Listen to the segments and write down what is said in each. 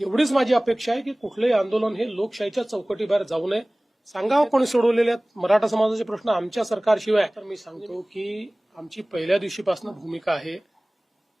एवढीच माझी अपेक्षा आहे की कुठलंही आंदोलन हे लोकशाहीच्या चौकटीबाहेर जाऊ नये. सांगावं कोणी सोडवलेले आहेत? मराठा समाजाचे प्रश्न आमच्या सरकारशिवाय तर मी सांगतो की आमची पहिल्या दिवशीपासून भूमिका आहे.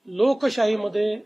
लोकशाहीमध्ये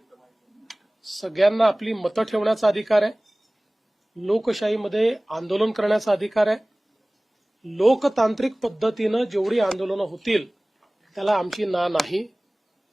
सगळ्यांना आपली मतं ठेवण्याचा अधिकार आहे. लोकशाहीमध्ये आंदोलन करण्याचा अधिकार आहे. लोकतांत्रिक पद्धतीनं जेवढी आंदोलनं होतील त्याला आमची ना नाही.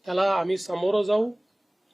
त्याला आम्ही सामोरं जाऊ.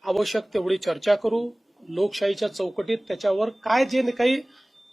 आवश्यक तेवढी चर्चा करू. लोकशाहीच्या चौकटीत त्याच्यावर काय जे काही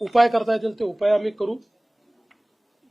उपाय करता येतील ते उपाय आम्ही करू.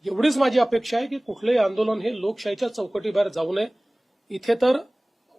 एवढीच माझी अपेक्षा आहे की कुठलंही आंदोलन हे लोकशाहीच्या चौकटीबाहेर जाऊ नये. इथे तर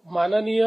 माननीय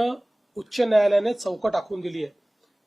उच्च न्यायालयाने चौकट आखून दिली आहे.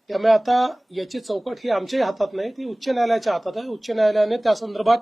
त्यामुळे आता याची चौकट ही आमच्याही हातात नाही ती उच्च न्यायालयाच्या हातात आहे. उच्च न्यायालयाने त्या संदर्भात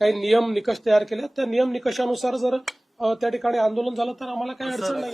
काही नियम निकष तयार केले त्या नियम निकषानुसार जर त्या ठिकाणी आंदोलन झालं तर आम्हाला काही अडचण नाही.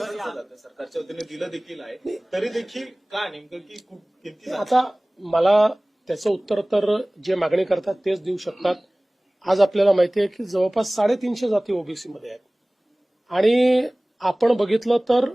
सरकारच्या वतीने दिलं देखील आहे. तरी देखील का नेमकं की किमती आता मला त्याचं उत्तर तर जे मागणी करतात तेच देऊ शकतात. आज आपल्याला माहिती आहे की जवळपास साडेतीनशे जाती ओबीसी मध्ये आहेत. आणि आपण बघितलं तर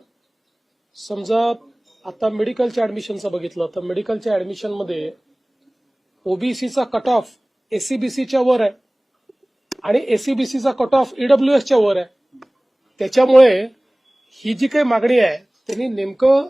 समजा आता मेडिकलच्या ऍडमिशनचं बघितलं तर मेडिकलच्या ऍडमिशनमध्ये ओबीसीचा कट ऑफ एसीबीसीच्या वर आहे आणि एसीबीसीचा कट ऑफ ईडब्ल्यू एसच्या वर आहे. त्याच्यामुळे ही जी काही मागणी आहे त्यांनी नेमकं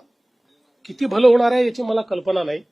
किती भलं होणार आहे याची मला कल्पना नाही.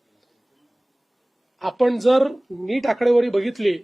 आपण जर नीट आकडेवारी बघितली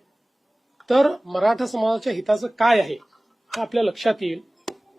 तर मराठा समाजाच्या हिताचं काय आहे हे आपल्या लक्षात येईल.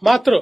मात्र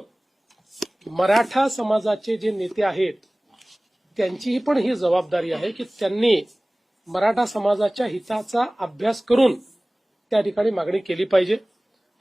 मराठा समाजाचे जे नेते आहेत त्यांचीही पण ही जबाबदारी आहे की त्यांनी मराठा समाजाच्या हिताचा अभ्यास करून त्या ठिकाणी मागणी केली पाहिजे.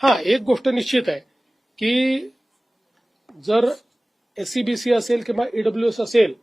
हा एक गोष्ट निश्चित आहे. की जर एससीबीसी असेल किंवा ईडब्ल्यूएस असेल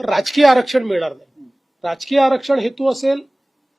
तर राजकीय आरक्षण मिळणार नाही. राजकीय आरक्षण हेतू असेल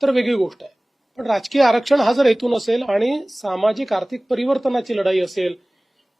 तर वेगळी गोष्ट आहे. पण राजकीय आरक्षण हा जर हेतू नसेल आणि सामाजिक आर्थिक परिवर्तनाची लढाई असेल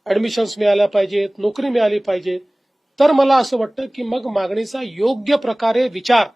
ऍडमिशन्स मिळाल्या पाहिजेत नोकरी मिळाली पाहिजे तर मला असं वाटतं की मग मागणीचा योग्य प्रकारे विचार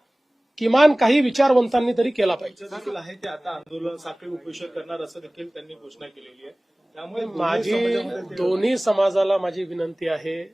किमान काही विचारवंतांनी तरी केला पाहिजे. आहे ते आता आंदोलन साखळी उपोषण करणार असं देखील त्यांनी घोषणा केलेली आहे. माझी दोन्ही समाजाला माझी विनंती आहे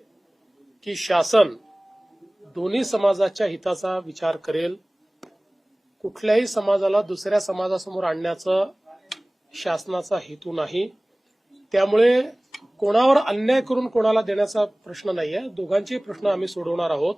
की शासन दोन्ही समाजाच्या हिताचा विचार करेल. कुठल्याही समाजाला दुसऱ्या समाजासमोर आणण्याचा शासनाचा हेतू नाही. त्यामुळे कोणावर अन्याय करून कोणाला देण्याचा प्रश्न नाहीये. दोघांचे प्रश्न आम्ही सोडवणार आहोत.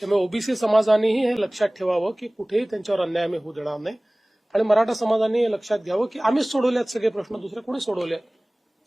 त्यामुळे ओबीसी समाजानेही हे लक्षात ठेवावं की कुठेही त्यांच्यावर अन्याय आम्ही होऊ देणार नाही. आणि मराठा समाजाने लक्षात घ्यावं की आम्हीच सोडवले आहेत सगळे प्रश्न दुसरे कोणी सोडवले.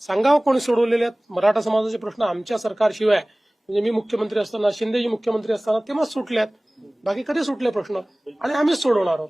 सांगावं कोणी सोडवलेले आहेत? मराठा समाजाचे प्रश्न आमच्या सरकारशिवाय म्हणजे मी मुख्यमंत्री असताना शिंदेजी मुख्यमंत्री असताना तेव्हाच सुटले आहेत. बाकी कधी सुटले प्रश्न? आणि आम्हीच सोडवणार आहोत.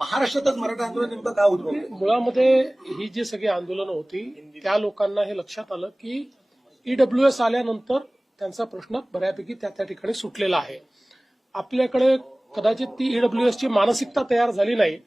महाराष्ट्रातच मराठा आंदोलन नेमकं का उद्भवलं? मुळामध्ये ही जी सगळी आंदोलनं होती त्या लोकांना हे लक्षात आलं की ईडब्ल्यू एस आल्यानंतर त्यांचा प्रश्न बऱ्यापैकी त्या त्या ठिकाणी सुटलेला आहे. आपल्याकडे कदाचित ती ईडब्ल्यू एसची मानसिकता तयार झाली नाही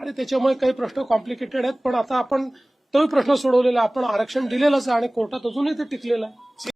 आणि त्याच्यामुळे काही प्रश्न कॉम्प्लिकेटेड आहेत पण आता आपण तोही प्रश्न सोडवलेला आपण आरक्षण दिलेलंच आहे आणि कोर्टात अजूनही ते टिकलेलं आहे.